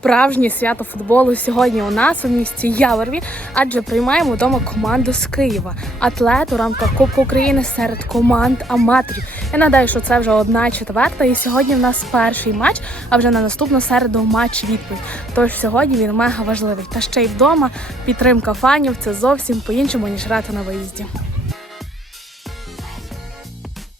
справжнє свято футболу сьогодні у нас у місті Яворві, адже приймаємо вдома команду з Києва. Атлет у рамках Кубку України серед команд аматорів. Я нагадаю, що це вже одна четверта, і сьогодні в нас перший матч, а вже на наступну середу матч відповідь. Тож сьогодні він мега важливий. Та ще й вдома підтримка фанів це зовсім по-іншому ніж грати на виїзді.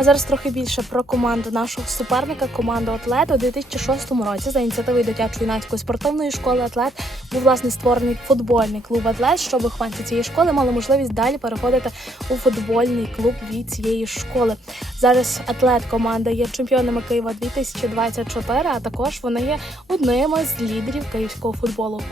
А зараз трохи більше про команду нашого суперника, команду Атлет. У 2006 році за ініціативою дитячо-юнацької спортивної школи Атлет був власне створений футбольний клуб Атлет, щоб вихованці цієї школи мали можливість далі переходити у футбольний клуб від цієї школи. Зараз Атлет команда є чемпіонами Києва 2024, а також вони є одними з лідерів київського футболу.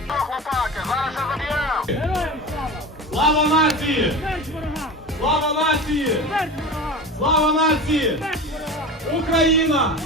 Слава нації! Слава нації! Слава нації! Україна!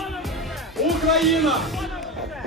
Україна!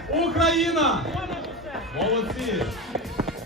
Україна! Молодці!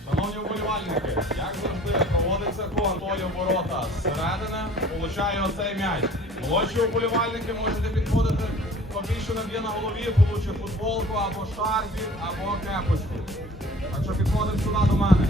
Шановні вболівальники, як завжди проводиться контроль оборота зсередини, получає оцей м'яч. Молодші вболівальники можете підходити, побільше наб'є на голові, получить футболку або шарфік, або кепочку. Так що підходимо сюди до мене.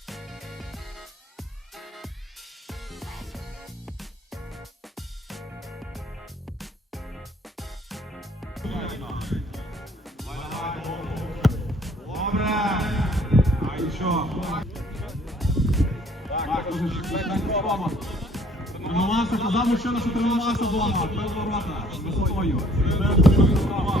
Тренувався, казав мужчина, що тренувався вдома. Без ворота, з висотою. Без що він тренував.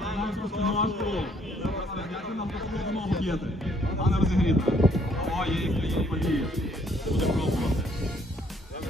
Знаємо просто ножку. Як ви нам просто ногу б'єте? А не розігріти. О, є їх є події. Буде пробувати.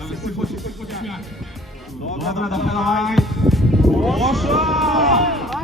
Всі хочуть, всі хочуть м'яч. Добре, давай, давай. Оша!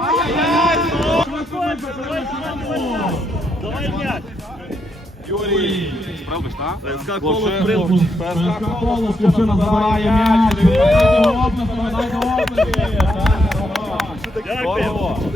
Ай-яй-яй! Швидко, швидко, Давай м'яч. Юрій! Справиш, так? СК ПСК Колос, Левчина забирає м'яч. Відповідайте оплески, відповідайте оплески.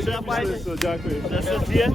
Дякую. Дякую. Ще щось є?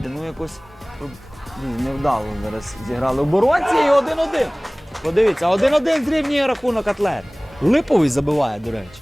Ну якось ну, невдало зараз зіграли в оборонці і 1-1. Подивіться, 1-1 зрівнює рахунок атлет. Липовий забиває, до речі.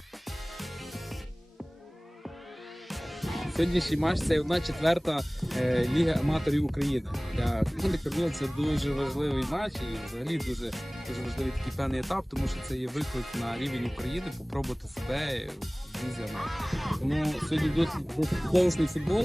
Сьогоднішній матч це одна четверта е, Ліги аматорів України. Для команди Корніл це дуже важливий матч і взагалі дуже, дуже важливий такий певний етап, тому що це є виклик на рівень України, попробувати себе в лізі аматорів. Тому сьогодні досить довший футбол.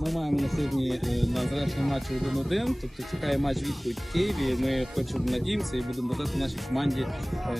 Ми маємо на сьогодні е, на завершення матчу 1-1, тобто чекає матч відповідь в Києві. Ми хочемо надіємося і будемо бажати нашій команді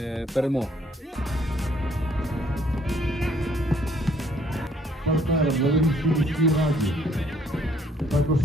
е,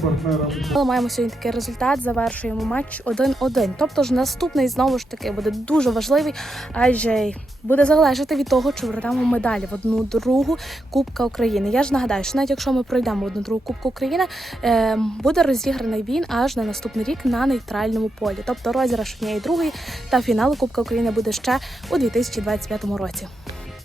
партнерам Але маємо сьогодні такий результат. Завершуємо матч 1-1. Тобто ж наступний знову ж таки буде дуже важливий, адже буде залежати від того, чи вернемо медалі в одну другу Кубка України. Я ж нагадаю, що навіть якщо ми пройдемо одну другу Кубку України, е, буде розіграний він аж на наступний рік на нейтральному полі. Тобто розіграш однієї другої та фіналу Кубка України буде ще у 2025 році.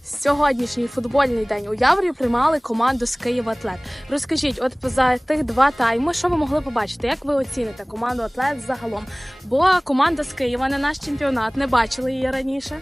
Сьогоднішній футбольний день у Яврі приймали команду з Києва Атлет. Розкажіть, от за тих два тайми, що ви могли побачити? Як ви оціните команду Атлет загалом? Бо команда з Києва на наш чемпіонат не бачили її раніше.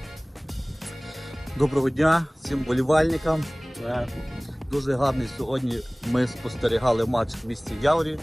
Доброго дня всім болівальникам. Е, Дуже гарний сьогодні ми спостерігали матч в місті Яворів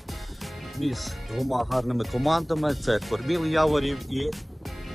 між двома гарними командами. Це Корміл Яворів і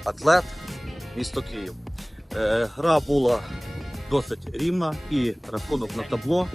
Атлет місто Київ. Е, Гра була досить рівна і рахунок на табло.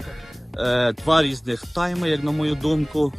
Е, Два різних тайми, як на мою думку.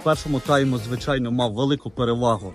В першому тайму, звичайно, мав велику перевагу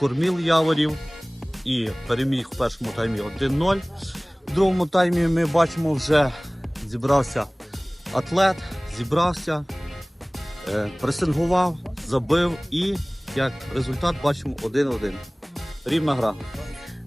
Корміл Яворів і переміг в першому таймі 1-0. В другому таймі ми бачимо, вже зібрався атлет зібрався, е, пресингував, забив і як результат бачимо 1-1. Рівна гра.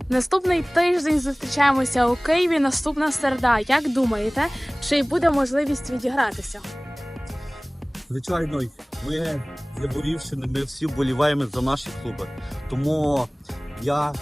Наступний тиждень зустрічаємося у Києві. Наступна середа. Як думаєте, чи буде можливість відігратися? Звичайно, ми з Борівщини, ми всі вболіваємо за наші клуби. Тому я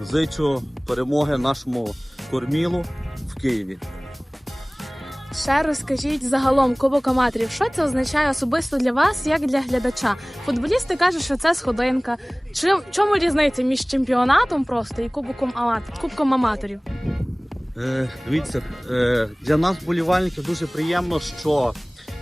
зичу перемоги нашому кормілу в Києві. Ще розкажіть загалом Кубок аматорів, що це означає особисто для вас, як для глядача. Футболісти кажуть, що це сходинка. Чи в чому різниця між чемпіонатом просто і кубком аматорів? Кубком аматорів? Е, дивіться, е, для нас, болівальників, дуже приємно, що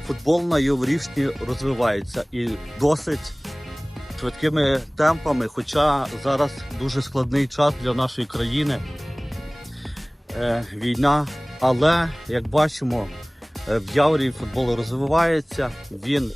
футбол на Яворівщині розвивається і досить швидкими темпами, хоча зараз дуже складний час для нашої країни. Е, війна. Але як бачимо, е, в Яворі футбол розвивається, він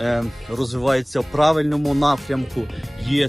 е, розвивається в правильному напрямку. Є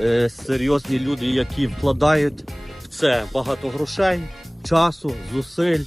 е, серйозні люди, які вкладають в це багато грошей, часу, зусиль.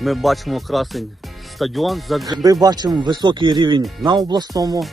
Ми бачимо красень стадіон. Ми бачимо високий рівень на обласному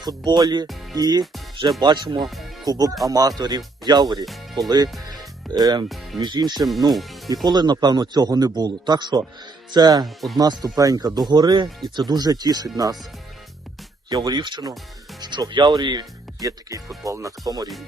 футболі і вже бачимо кубок аматорів в Яворі, коли е, між іншим, ну ніколи напевно цього не було. Так що це одна ступенька догори, і це дуже тішить нас, Яворівщину, що в Яворі є такий футбол на такому рівні.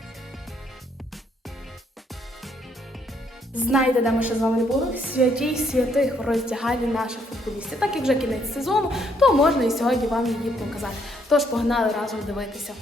Знаєте, де ми ще з вами були? Святій святих в роздягалі наших футболістів. Так як вже кінець сезону, то можна і сьогодні вам її показати. Тож погнали разом дивитися.